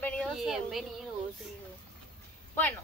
bienvenidos. Bienvenidos. Bueno,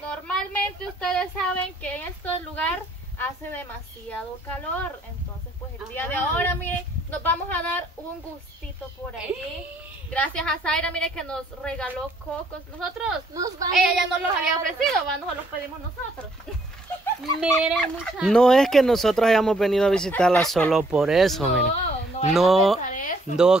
normalmente ustedes saben que en este lugar hace demasiado calor. Entonces, pues el día de ahora, miren, nos vamos a dar un gustito por ahí. Gracias a Zaira, mire que nos regaló cocos. Nosotros, Nos ella ya nos los había ofrecido, va, nos los pedimos nosotros. Miren, muchachos. No es que nosotros hayamos venido a visitarla solo por eso, miren. No, no, a No, eso. No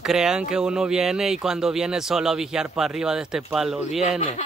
crean que uno viene y cuando viene solo a vigiar para arriba de este palo viene.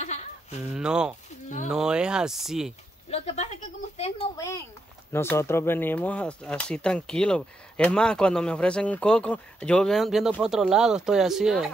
No, no es así. Lo que pasa es que como ustedes no ven. Nosotros venimos as- así tranquilos. Es más, cuando me ofrecen un coco, yo vi- viendo para otro lado, estoy así, eh,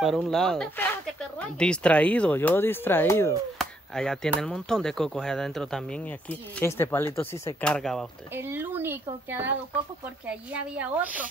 para un lado. Que te. Distraído, yo distraído. Allá tiene el montón de cocos adentro también y aquí este palito sí se cargaba usted. El único que ha dado coco porque allí había otro.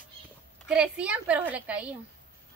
Crecían pero se le caían.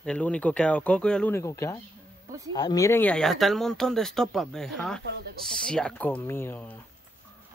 El único que ha dado coco y el único que hay. Pues sí. Ah, miren, y allá está el montón de estopas, ¿ves? Ah, Sí ha comido.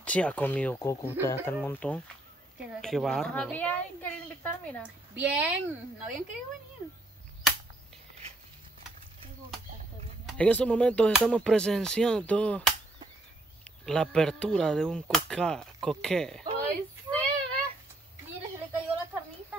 Sí ha comido coco usted hasta el montón. Qué Nos bárbaro. había querido invitar, mira. Bien, no habían querido venir. En estos momentos estamos presenciando la apertura de un coca, coque. Ay, sí. Mire, se le cayó la carnita.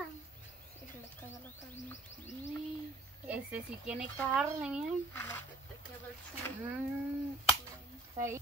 Se le cayó la carnita. Mm, Sí tiene carne, miren. Mm, ahí.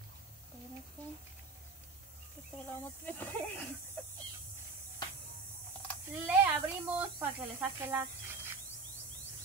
Le abrimos para que le saque la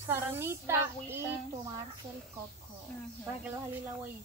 carnita La y tomarse el coco. Para que lo salga el agua. ¿Eh?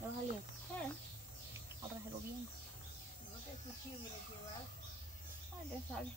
Lo bien. Ay, le sale.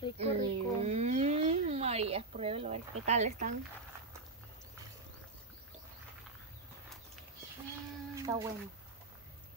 Rico, rico. Mm, María, pruébelo a ver qué tal están. Está bueno.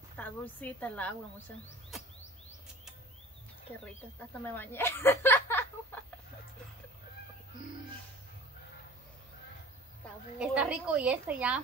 Está dulcita el agua, mucha. Qué rica, hasta me bañé. Está, Está bueno. rico y este ya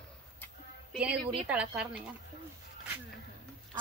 tiene durita la carne ya.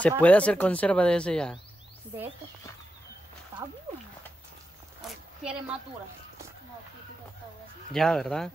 ¿Se puede hacer conserva de ese ya? De este. Quiere más dura. Ya, ¿verdad?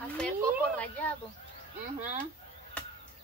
Hacer coco rallado. Ajá.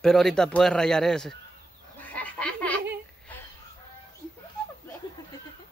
Pero ahorita puedes rayar ese.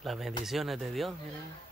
Las bendiciones de Dios, miren.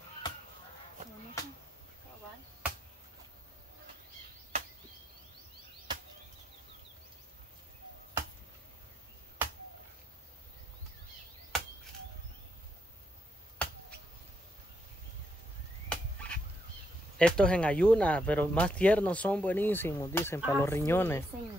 Estos en ayunas, pero más tiernos son buenísimos, dicen, para los riñones. Sí,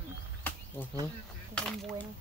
son buenos.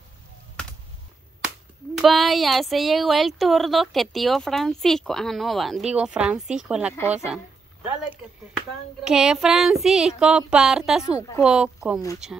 Vaya, se llegó el turno que tío Francisco. Ah, no, va. Digo, Francisco es la cosa. Dale que te sangra. Que Francisco parta su coco, mucha.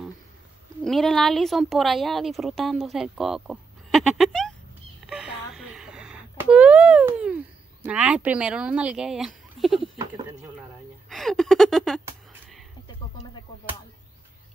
Miren a Alison por allá disfrutándose el coco. Uh. Ay, primero una algueya. Que tenía una araña. Este coco me recordó algo.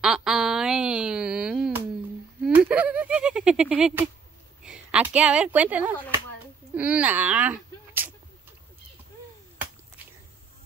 Ah, Ay. ¿A qué? A ver, cuéntenos. A. Nah.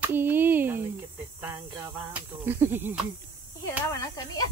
Y... Dale que te están grabando. Y daban las canillas.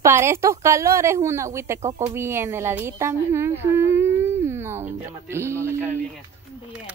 Para estos calores una agüita de coco bien heladita. No, no le cae bien esto.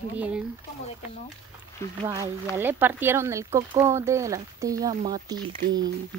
Bien. ¿Cómo de que no? Vaya, le partieron el coco de la tía Matilde.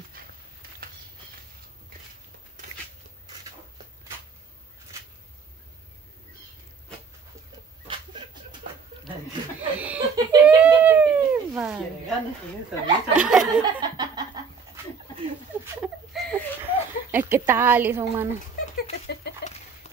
Es que tal, eso, mano.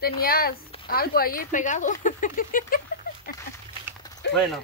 Tenías algo ahí pegado. Bueno,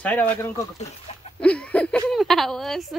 Zaira va a querer un coco. Baboso.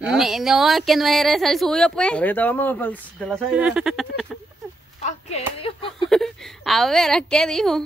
Me- no, es que no eres el suyo, pues. Ahorita vamos para el- de la Zaira. ¿A qué dijo? A ver, ¿a qué dijo?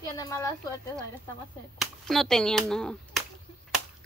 Tiene mala suerte, Zaira estaba seco. No tenía nada.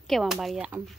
Qué barbaridad. hombre.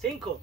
Cinco.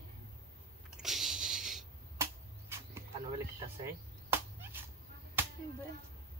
A nueve le quitas seis.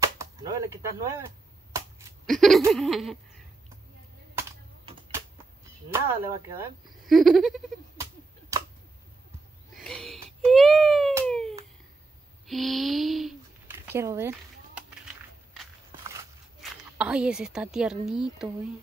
A nueve le quitas nueve. Nada le va a quedar. Quiero ver. Ay, ese está tiernito, eh.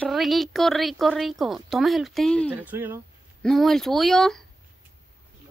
Rico, rico, rico. Tómeselo Este es usted. el suyo, ¿no? No, el suyo.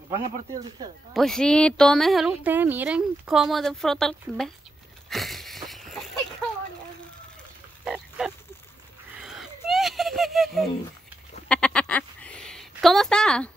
¿Van a partir de ustedes? Pues sí, tómeselo usted. Miren cómo de frota el... ¿Ves? ¿Cómo está?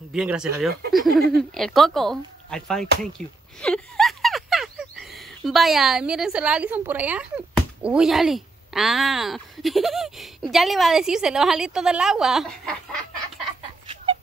Bien, gracias a Dios. El coco. I fine, thank you. Vaya, mírense la Alison por allá. Uy, Ali. Ah. ya le iba a decir, se le va a salir todo el agua.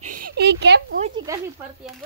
y qué puchi, casi partiendo.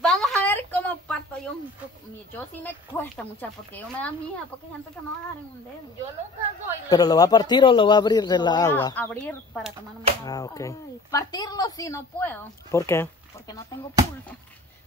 Vamos a ver cómo parto yo un. Mira, Yo sí me cuesta mucho porque yo me da miedo porque hay gente que me va a dar en un dedo. Yo nunca doy. ¿Pero lo va a partir o lo va a abrir de Lo voy la a agua? abrir para tomarme agua. Ah, ok. Ay, partirlo sí no puedo ¿Por qué? porque no tengo pulso.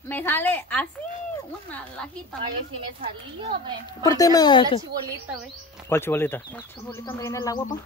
Me sale así una lajita. Ay, si me salió, hombre. Partime La chibolita, ve. ¿Cuál chibolita? La chibolita me viene el agua, pues,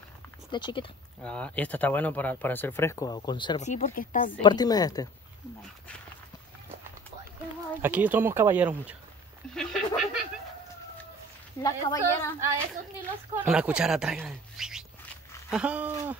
de chiquita. Ah, esta está bueno para, para hacer fresco o conserva. Sí, porque está... Partime este. Aquí somos caballeros mucho. La caballera. A esos ni los conozco. Una cuchara, traigan. Ajá.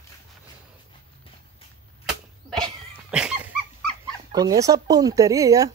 Con esa puntería.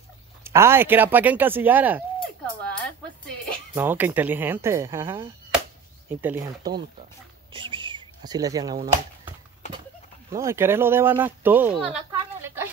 Ah, es que era para que encasillara. Ay, cabal, pues sí. No, que inteligente. Ajá. Inteligentón. Así le decían a uno. No, es que eres lo de vanas todo. A la carne le cayó.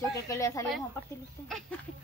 Yo creo que le va a salir mejor partirle usted.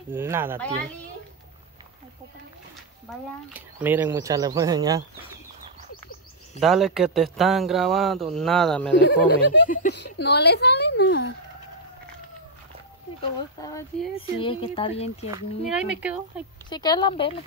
Nada, Vaya, tío. Ali. Vaya. Miren, muchachos, les voy a enseñar. Dale que te están grabando. Nada me dejó mi. No le sale nada. ¿Y cómo estaba? Sí, es que está bien tiernito. Mira, ahí me quedó. Ay, sí que lambele.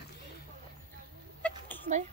Vaya.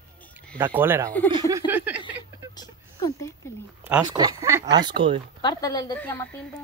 Da cólera. va. Contéstele. Asco. Asco. de- Pártale el de tía Matilde.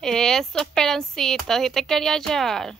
Eso, Esperancita. Si te quería hallar.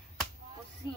Pues sí.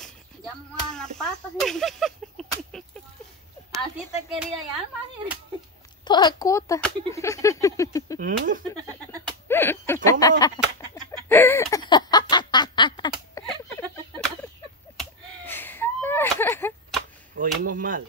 Ya me muevan la pata, sí. Así te quería ya, imagínate. Toda cuta. ¿Mm? ¿Cómo? Oímos mal.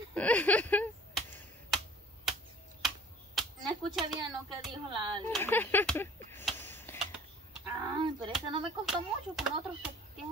No escuché bien lo que dijo la Ali. Ay, pero ese no me costó mucho con otros que tienen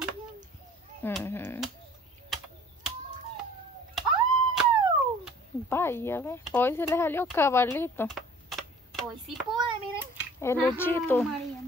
bien. Vaya, ve. Hoy se le salió cabalito. Hoy sí pude, miren. El Ajá. María.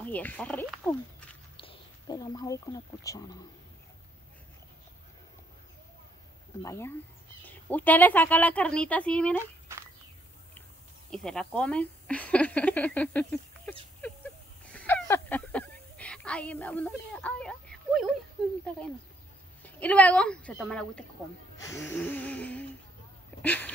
Oye, está rico. Pero vamos a ir con la cuchara. Vaya. Usted le saca la carnita así, miren. Y se la come. ay, me mira, ay, ay. Uy, uy, está cayendo. Y luego se toma el agüita y come.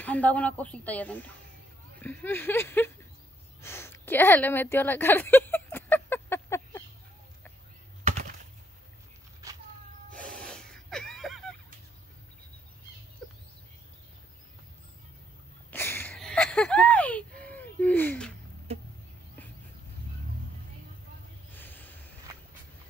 Anda una cosita ahí adentro. ¿Quién le metió la carne?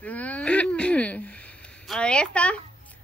Mm. A esta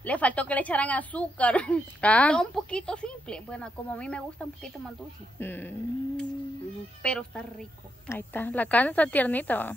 le faltó que le echaran azúcar. Ah. Está un poquito simple. Bueno, como a mí me gusta un poquito más dulce. Mm, Pero está rico. Ahí está. La carne está tiernita, va.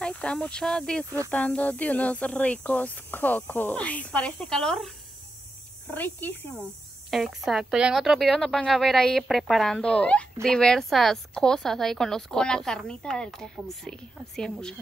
Ahí está, mucha disfrutando de unos ricos cocos. Ay, para este calor, riquísimo. Exacto. Ya en otros videos nos van a ver ahí preparando diversas cosas ahí con los Con cocos. la carnita del coco. muchacha. Sí, así es, mucha.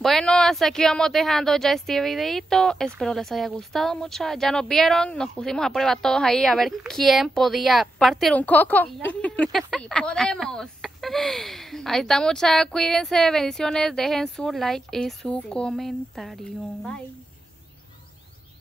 Bueno, hasta aquí vamos dejando ya este videito. Espero les haya gustado mucha. Ya nos vieron, nos pusimos a prueba todos ahí a ver quién podía partir un coco. Y ya vieron, sí, podemos. Ahí está mucha. Cuídense, bendiciones. Dejen su like y su comentario. Bye.